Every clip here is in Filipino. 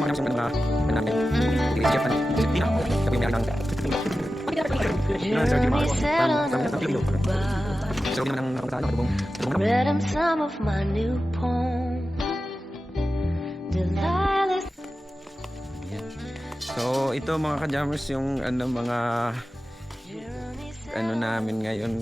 mga ano namin. Hindi siya fan. Hindi na. Sabi mo ng Journey set on a blue bar. So, naman ang nakasaan ako bang Read him some of my new poem. Delilah So, ito mga ka-jammers yung ano mga ano namin ngayon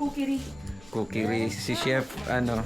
Kukiri. cookery si chef ano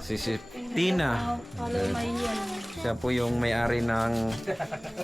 si chef Tina Follow my yan. siya po yung may-ari ng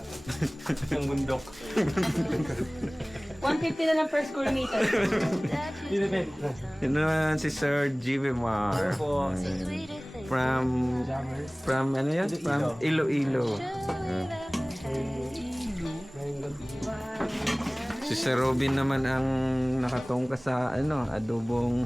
Ang bundok. 150 na lang per square meter. Yun naman si Sir G.V. Mar from from ano yan from Iloilo si Sir Robin naman ang nakatungka sa ano adobong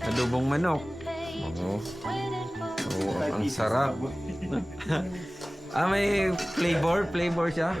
adobong manok Oo. Oo, ang sarap. ah, may flavor? Flavor siya?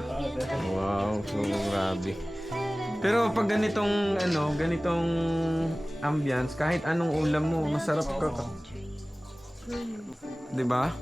Wow, so grabe. Pero pag ganitong, ano, ganitong ambience, kahit anong ulam mo, masarap ka. Di ba?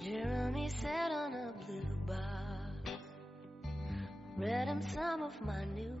Jeremy sat on a blue bar. Read him some of my new